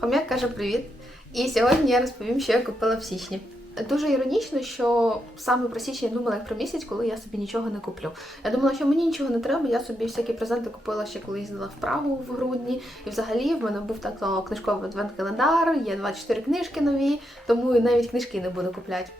Хом'як каже привіт. І сьогодні я розповім, що я купила в січні. Дуже іронічно, що саме про січень я думала як про місяць, коли я собі нічого не куплю. Я думала, що мені нічого не треба. Я собі всякі презенти купила ще коли їздила в Прагу в грудні. І взагалі в мене був так книжковий адвент-календар, є 24 книжки нові, тому навіть книжки не буду купляти.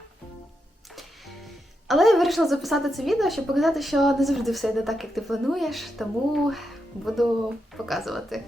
Але я вирішила записати це відео, щоб показати, що не завжди все йде так, як ти плануєш, тому буду показувати.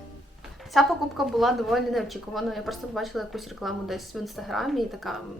Ця покупка була доволі неочікуваною. Я просто побачила якусь рекламу десь в інстаграмі і така «М,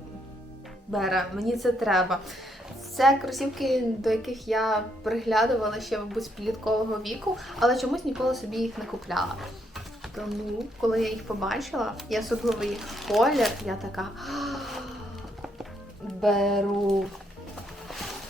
бере, мені це треба. Це кросівки, до яких я приглядувала ще, мабуть, з підліткового віку, але чомусь ніколи собі їх не купляла. Тому, коли я їх побачила, і особливо їх колір, я така беру.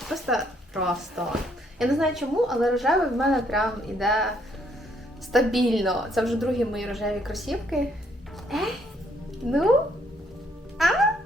Просто просто. Я не знаю чому, але рожевий в мене прям іде стабільно. Це вже другі мої рожеві кросівки. Е? Ну? А?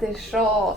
Ти що?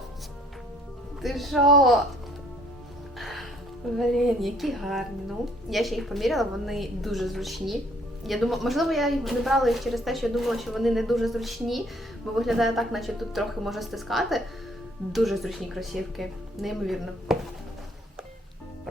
Ти що? Блін, які гарні. Ну, я ще їх поміряла, вони дуже зручні. Я думала, можливо, я їх не брала їх через те, що я думала, що вони не дуже зручні, бо виглядає так, наче тут трохи може стискати. Дуже зручні кросівки. Неймовірно.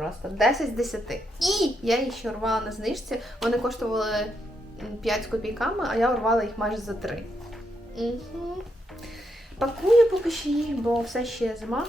Просто 10 з 10. І я їх ще рвала на знижці. Вони коштували 5 з копійками, а я урвала їх майже за 3. Угу. Пакую поки що їх, бо все ще зима.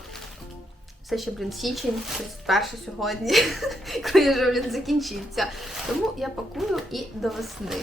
Все ще, блін, січень, 31 сьогодні, коли вже блін, закінчиться. Тому я пакую і до весни.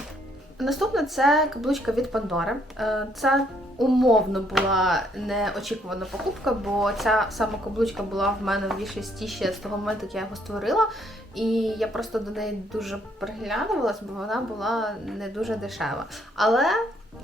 Наступне це каблучка від Pandora. Е, Це умовно була неочікувана покупка, бо ця сама каблучка була в мене в вішесті ще з того моменту, як я його створила. І я просто до неї дуже приглядувалась, бо вона була не дуже дешева. Але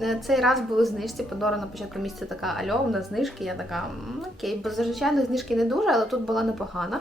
е, цей раз були знижці. Pandora на початку місяця така альо, на знижки. Я така окей, бо звичайно знижки не дуже, але тут була непогана.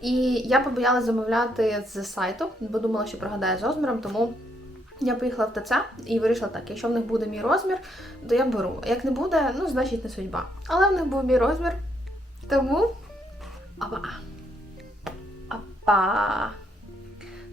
І я побоялась замовляти з сайту, бо думала, що прогадаю з розміром, тому. Я поїхала в ТЦ і вирішила так, якщо в них буде мій розмір, то я беру. Як не буде, ну значить не судьба. Але в них був мій розмір. Тому. Апа. Апа.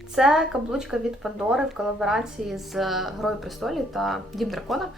Це каблучка від Пандори в колаборації з Грою престолів та Дім Дракона.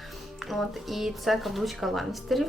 От, і це каблучка Ланністерів.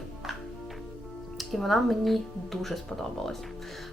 І вона мені дуже сподобалась.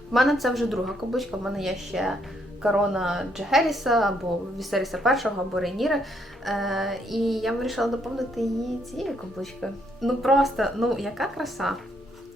В мене це вже друга каблучка, в мене є ще корона Джегеріса або Вісеріса першого, або Рейніри. Е, і я вирішила доповнити її цією каблучкою. Ну просто, ну, яка краса.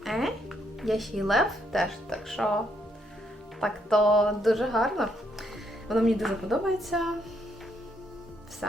Е? Я ще й лев теж, так що так то дуже гарно. Воно мені дуже подобається. Все.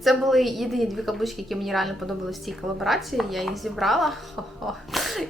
Це були єдині дві каблучки, які мені реально подобались в цій колаборації. Я їх зібрала. Хо-хо.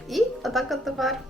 І отак от тепер.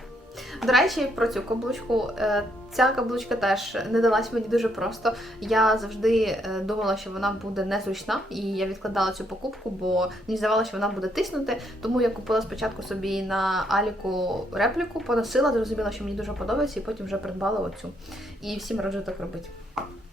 До речі, про цю каблучку. Е, Ця каблучка теж не далась мені дуже просто. Я завжди е, думала, що вона буде незручна, і я відкладала цю покупку, бо мені здавалося, що вона буде тиснути. Тому я купила спочатку собі на Аліку репліку, поносила, зрозуміла, що мені дуже подобається, і потім вже придбала оцю. І всім раджу так робити.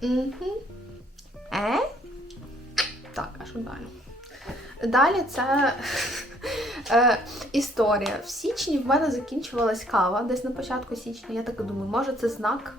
Угу. Е? Так, а що далі? Далі це е, історія. В січні в мене закінчувалась кава десь на початку січня. Я так думаю, може це знак,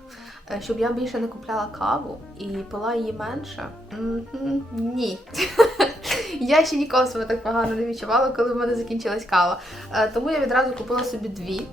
е, щоб я більше не купляла каву і пила її менше. Мгм, Ні. Я ще ніколи себе так погано не відчувала, коли в мене закінчилась кава. Е, Тому я відразу купила собі дві.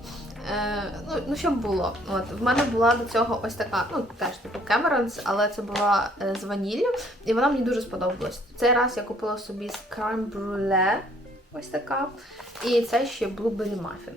Е, ну, ну, що було? От, в мене була до цього ось така, ну теж типу Camerons, але це була е, з ваніллю, і вона мені дуже сподобалась. Цей раз я купила собі з crème brûlée, ось така. І це ще Blueberry Muffin.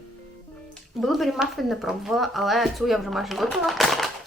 Blueberry Muffin не пробувала, але цю я вже майже випила.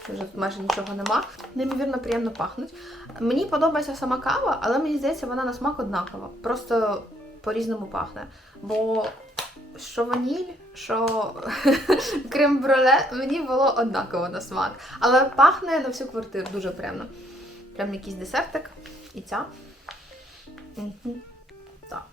Вже тут майже нічого нема. Неймовірно приємно пахнуть. Мені подобається сама кава, але мені здається, вона на смак однакова. Просто по-різному пахне. Бо що ваніль, що крем-броле, мені було однаково на смак. Але пахне на всю квартиру дуже приємно. Прям якийсь десертик. І ця. Так.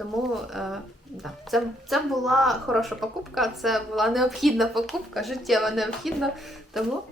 Тому е, да. це, це була хороша покупка, це була необхідна покупка, життєво необхідна. Тому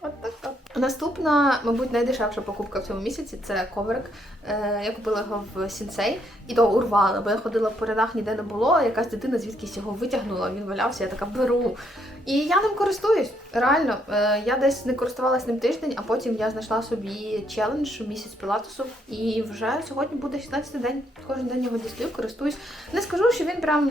от так от. Наступна, мабуть, найдешевша покупка в цьому місяці це коврик. Е, я купила його в Сінсей і того урвала, бо я ходила по рядах, ніде не було. а Якась дитина звідкись його витягнула, він валявся, я така беру. І я ним користуюсь. Реально, е, я десь не користувалась ним тиждень, а потім я знайшла собі челендж місяць пілатесу. І вже сьогодні буде 16 день. Кожен день його дістаю, користуюсь. Не скажу, що він прям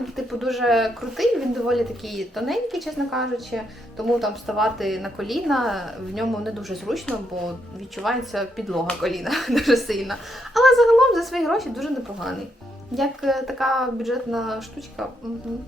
типу дуже крутий, він доволі такий тоненький, чесно кажучи. Тому там ставати на коліна в ньому не дуже зручно, бо відчувається підлога коліна дуже сильно. Але загалом за свої гроші дуже непоганий. Як е, така бюджетна штучка. Угу.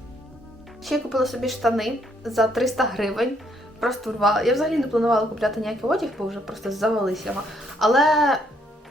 Ще я купила собі штани за 300 гривень. Просто урвала. Я взагалі не планувала купляти ніякий одяг, бо вже просто завались його. Але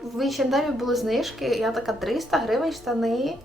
в H&M були знижки, я така 300 гривень штани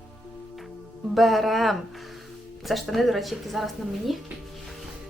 берем. Це штани, до речі, які зараз на мені.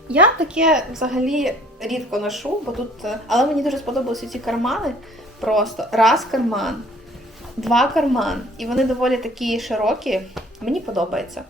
Я таке взагалі рідко ношу, бо тут. е, Але мені дуже сподобалися ці кармани. Просто раз карман, два карман. І вони доволі такі широкі. Мені подобається.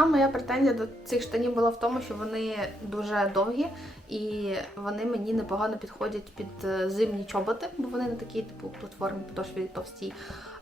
Основна моя претензія до цих штанів була в тому, що вони дуже довгі і вони мені непогано підходять під е, зимні чоботи, бо вони на такій типу платформі підошві товстій.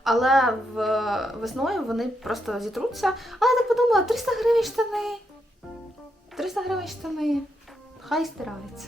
Але в весною вони просто зітруться. Але я так подумала, 300 гривень штани. 300 гривень штани. Хай стираються.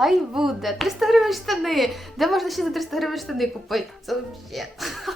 Хай буде. 300 гривень штани. Де можна ще за 300 гривень штани купити? Це взагалі.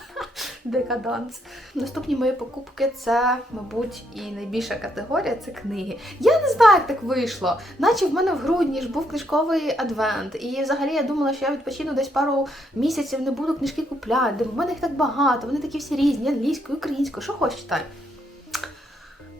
Декаданс. Наступні мої покупки це, мабуть, і найбільша категорія це книги. Я не знаю, як так вийшло. Наче в мене в грудні ж був книжковий адвент. І взагалі я думала, що я відпочину десь пару місяців, не буду книжки купляти. в мене їх так багато, вони такі всі різні, англійською, українською, що хоч читай.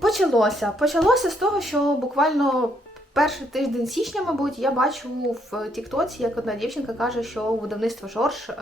Почалося. Почалося з того, що буквально перший тиждень січня, мабуть, я бачу в Тіктоці, як одна дівчинка каже, що у видавництва Жорж е,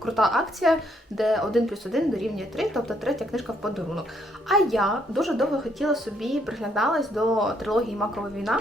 крута акція, де 1 плюс 1 дорівнює 3, тобто третя книжка в подарунок. А я дуже довго хотіла собі приглядалась до трилогії Макова війна.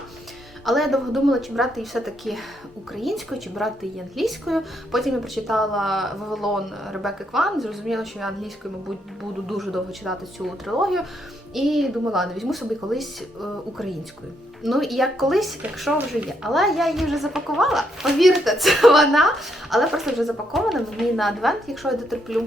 Але я довго думала, чи брати її все-таки українською, чи брати її англійською. Потім я прочитала Вавилон Ребекки Кван, зрозуміла, що я англійською, мабуть, буду дуже довго читати цю трилогію. І думала, ладно, візьму собі колись е, українською. Ну і як колись, якщо вже є. Але я її вже запакувала. Повірте, це вона. Але просто вже запакована мені на адвент, якщо я дотерплю.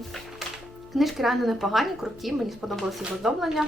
Книжки реально непогані, круті, мені сподобалось їх оздоблення.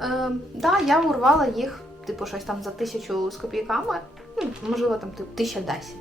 Е, да, я урвала їх, типу, щось там за тисячу з копійками, ну, можливо, там типу, 1010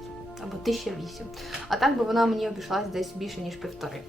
або 1008. А так би вона мені обійшлась десь більше, ніж півтори.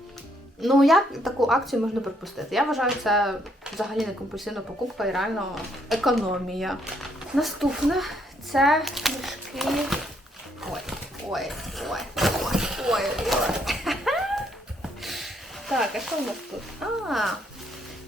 Ну, як таку акцію можна пропустити? Я вважаю, це взагалі не компульсивна покупка і реально економія. Наступне це книжки. Ой, ой, ой, ой, ой, ой. Так, а що у нас тут? А,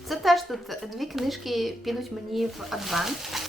це теж тут дві книжки підуть мені в адвент.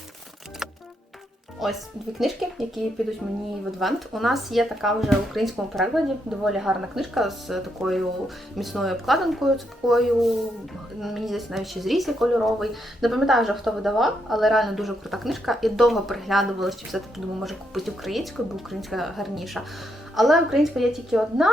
Ось дві книжки, які підуть мені в адвент. У нас є така вже в українському перекладі, доволі гарна книжка з такою міцною обкладинкою цупкою. Мені здається, навіть ще зріз кольоровий. Не пам'ятаю вже, хто видавав, але реально дуже крута книжка. І довго приглядувалася, чи все-таки думаю, може купити українську, бо українська гарніша. Але українська є тільки одна,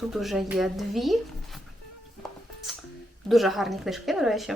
тут вже є дві. Дуже гарні книжки, до речі.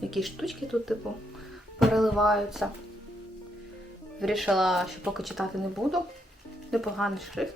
Якісь штучки тут, типу, переливаються. Вирішила, що поки читати не буду. Непоганий шрифт.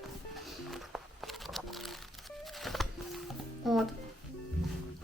От.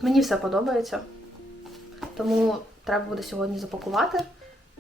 Мені все подобається. Тому треба буде сьогодні запакувати.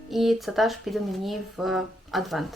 І це теж піде мені в адвент.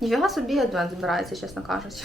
Ніфіга собі адвент збирається, чесно кажучи.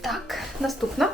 Так, наступна.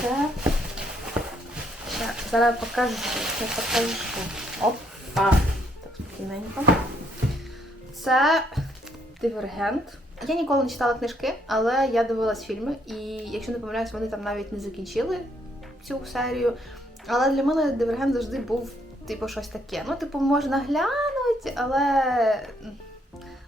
Це. Ще, зараз покажу. Ще покажу. Опа. Так, спокійненько. Це Дивергент. Я ніколи не читала книжки, але я дивилась фільми, і якщо не помиляюсь, вони там навіть не закінчили цю серію. Але для мене Дивергент завжди був, типу, щось таке. Ну, типу, можна глянути, але.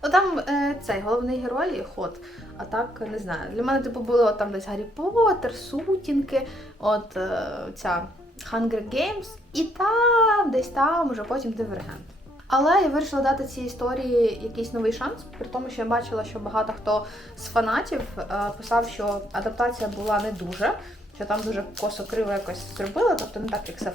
Ну там е, цей головний герой ход. А так не знаю. Для мене типу було там десь Гаррі Поттер, сутінки, от е, ця Hunger Games, і там, десь там, уже потім Дивергент. Але я вирішила дати цій історії якийсь новий шанс, при тому, що я бачила, що багато хто з фанатів е, писав, що адаптація була не дуже. що там дуже косо криво якось зробили, тобто не так, як все в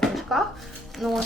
книжках. Ну,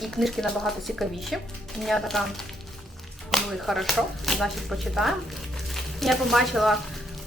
і книжки набагато цікавіші. Я така, ну і хорошо, значить почитаємо. Я побачила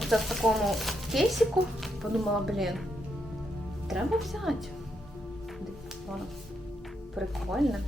оце в такому кейсику, подумала, блін, треба взяти. Воно прикольне.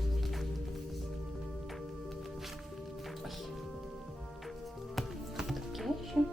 Ой. Таке ще.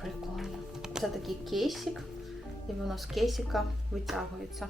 Прикольно. Це такий кейсик, і воно з кейсика витягується.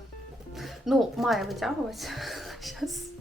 Ну, має витягуватися. Зараз.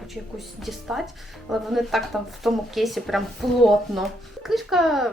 Хочу якусь дістати, але вони так там в тому кейсі прям плотно. Книжка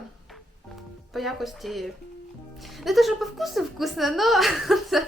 по якості. Не те, що по вкусу вкусна, але це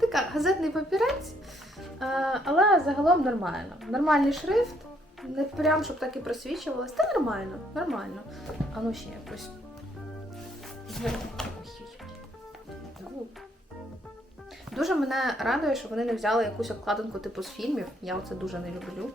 така газетний папірець. Але загалом нормально. Нормальний шрифт. Не прям, щоб так і просвічувалось. Та нормально, нормально. А ну ще якось. Дуже мене радує, що вони не взяли якусь обкладинку типу з фільмів. Я оце дуже не люблю.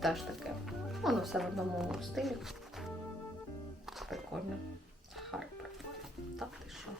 Теж таке. Воно все в одному стилі. Прикольно. Так ти що?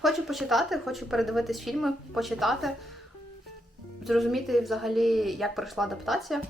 Хочу почитати, хочу передивитись фільми, почитати, зрозуміти взагалі, як пройшла адаптація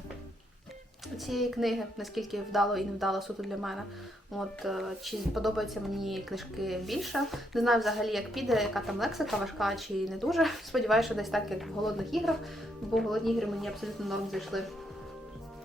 цієї книги, наскільки вдало і не вдало суто для мене. От е, чи подобаються мені книжки більше. Не знаю взагалі, як піде, яка там лексика важка чи не дуже. Сподіваюся, що десь так, як в голодних іграх, бо голодні ігри мені абсолютно норм зайшли.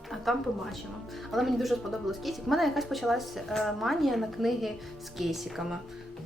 А там побачимо. Але мені дуже сподобалось кейсик. У мене якась почалась е, манія на книги з кейсиками.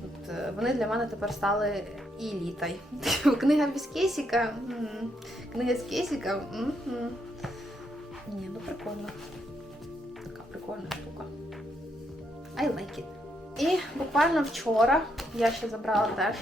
От, е, вони для мене тепер стали і літай. Книга без кейсика. Книга з кейсика. Ні, ну прикольно. Така прикольна штука. I like it. І буквально вчора я ще забрала теж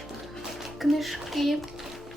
книжки.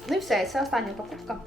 Ну і все, це остання покупка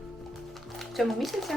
цьому місяці.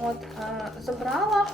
От, е, забрала.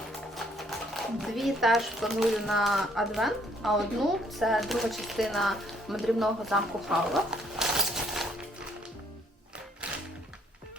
Дві теж планую на адвент, а одну це друга частина мандрівного замку Хаула.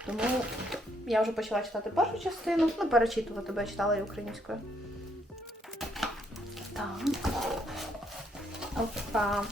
Тому я вже почала читати першу частину, ну, перечитувати, бо я читала її українською. Так. Опа.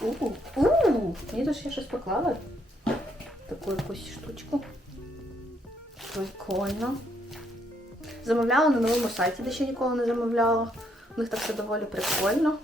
У, у, мені тут ще щось поклали. Таку якусь штучку. Прикольно. Замовляла на новому сайті, де ще ніколи не замовляла. У них так все доволі прикольно.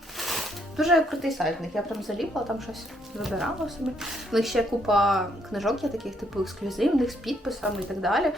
Дуже крутий сайт в них. Я прям заліпала, там щось вибирала собі. У них ще купа книжок є таких, типу, ексклюзивних з підписами і так далі.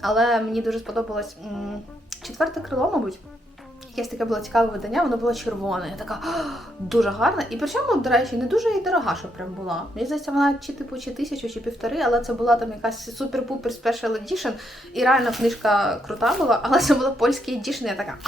Але мені дуже сподобалось четверте крило, мабуть. Якесь таке було цікаве видання, воно було червоне. Я така дуже гарна. І причому, до речі, не дуже і дорога, що прям була. Мені здається, вона чи типу чи тисячу, чи півтори, але це була там якась супер-пупер спешл едішн. І реально книжка крута була, але це була польський едішн. Я така.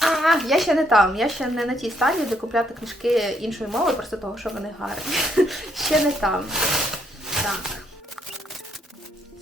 «А, я ще не там, я ще не на тій стадії, де купляти книжки іншою мовою, просто того, що вони гарні. ще не там. Так.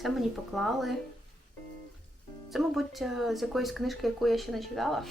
Це мені поклали. Це, мабуть, е, з якоїсь книжки, яку я ще не читала.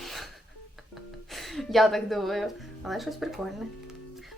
я так думаю. Але щось прикольне.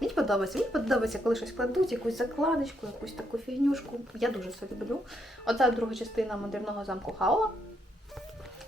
Мені подобається, мені подобається, коли щось кладуть, якусь закладочку, якусь таку фігнюшку. Я дуже це люблю. Оце друга частина мандрівного замку Хаула.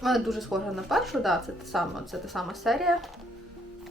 Вона дуже схожа на першу, да, це та сама, це та сама серія.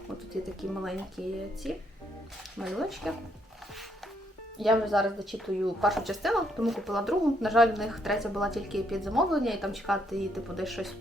Ось тут є такі маленькі ці малюночки. Я вже зараз дочитую першу частину, тому купила другу. На жаль, в них третя була тільки під замовлення, і там чекати її, типу, десь щось,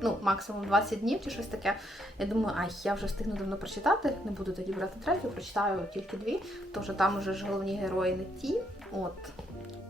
ну, максимум 20 днів чи щось таке. Я думаю, ай, я вже встигну давно прочитати, не буду тоді брати третю, прочитаю тільки дві, тому що там уже ж головні герої не ті. От.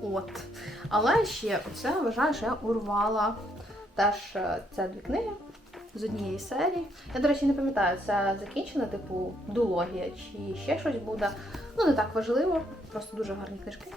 От. Але ще оце вважаю, що я урвала теж е, це дві книги з однієї серії. Я, до речі, не пам'ятаю, це закінчена, типу, дулогія чи ще щось буде. Ну, не так важливо, просто дуже гарні книжки.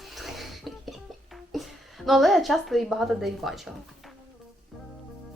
Ну, але я часто і багато де їх бачила.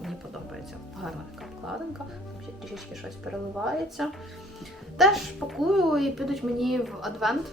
Мені подобається. Гарна така обкладинка. Там ще трішечки щось переливається. Теж пакую і підуть мені в адвент.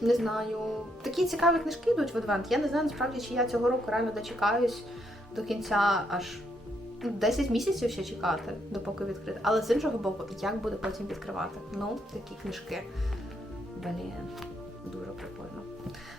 Не знаю. Такі цікаві книжки йдуть в адвент. Я не знаю насправді, чи я цього року реально дочекаюсь до кінця аж ну, 10 місяців ще чекати, допоки відкрити. Але з іншого боку, як буде потім відкривати? Ну, такі книжки. Блін, дуже прикольно.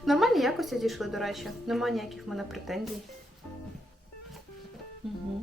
Нормальні якості дійшли, до речі. Нема ніяких в мене претензій. Угу.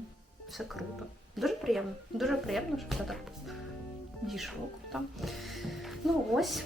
Все круто. Дуже приємно. Дуже приємно, що все так Дійшло круто. Ну ось.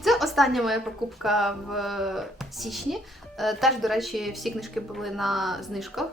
Це остання моя покупка в січні. Е, Теж, до речі, всі книжки були на знижках.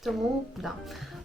Тому, да.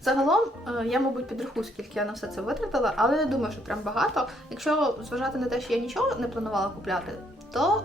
Загалом, е, я, мабуть, підрахую, скільки я на все це витратила, але не думаю, що прям багато. Якщо зважати на те, що я нічого не планувала купляти, то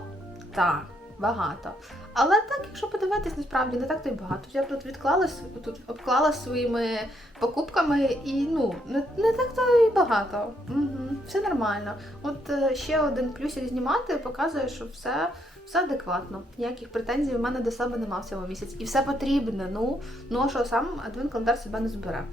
так, багато. Але так, якщо подивитись, насправді не так то й багато. Я тут відклала тут обклала своїми покупками і ну не, не так то й багато. Угу, все нормально. От е, ще один плюсик знімати показує, що все. Все адекватно, ніяких претензій у мене до себе нема в цьому місяці. І все потрібне. Ну, ну а що сам адвент календар себе не збере.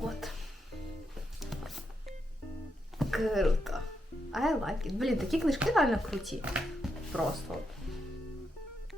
От. Круто. I like it. Блін, такі книжки реально круті. Просто.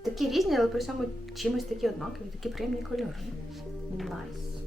Такі різні, але при цьому чимось такі однакові, такі приємні кольори. Найс.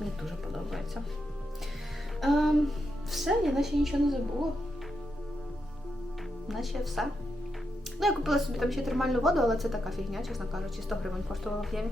Мені дуже подобається. Ем, все, я наче нічого не забула. Наче все. Ну, я купила собі там ще термальну воду, але це така фігня, чесно кажучи, 100 гривень коштувала в Єві.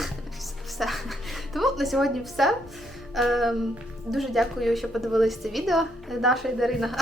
все. Тому на сьогодні все. Ем, дуже дякую, що подивились це відео, Даша і Дарина.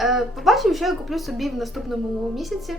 Е, Побачимо, що я куплю собі в наступному місяці.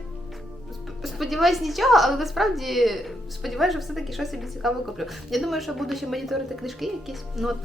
Сподіваюсь, нічого, але насправді сподіваюся, що все-таки щось собі цікаве куплю. Я думаю, що буду ще моніторити книжки якісь. Ну, от.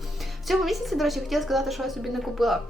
В цьому місяці, до речі, хотіла сказати, що я собі не купила.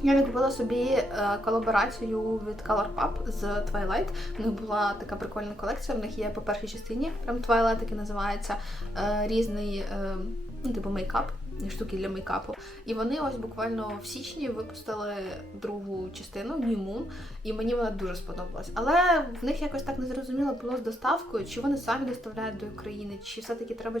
Я не купила собі е, колаборацію від Colourpop з Twilight. В них була така прикольна колекція. В них є по першій частині, прям Twilight який називається, е, різний, е, ну, типу мейкап, штуки для мейкапу. І вони ось буквально в січні випустили другу частину New Moon, і мені вона дуже сподобалась. Але в них якось так незрозуміло було з доставкою, чи вони самі доставляють до України, чи все-таки треба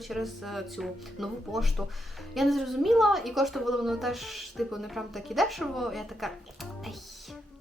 через е, цю нову пошту. Я не зрозуміла, і коштувало воно теж, типу, не прям так і дешево. Я така, ей,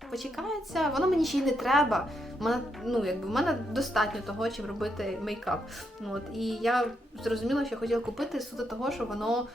почекається, воно мені ще й не треба. В Мене, ну, якби, в мене достатньо того, чим робити мейкап. От, і я зрозуміла, що я хотіла купити суто того, що воно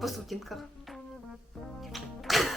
по сутінках.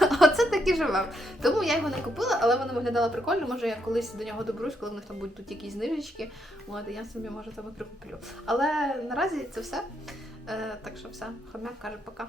Оце так і живе. Тому я його не купила, але воно виглядало прикольно. Може, я колись до нього добрусь, коли в них там будуть тут якісь знижечки. От, я собі може тебе прикуплю. Але наразі це все. Е, так що все, хомяк каже пока.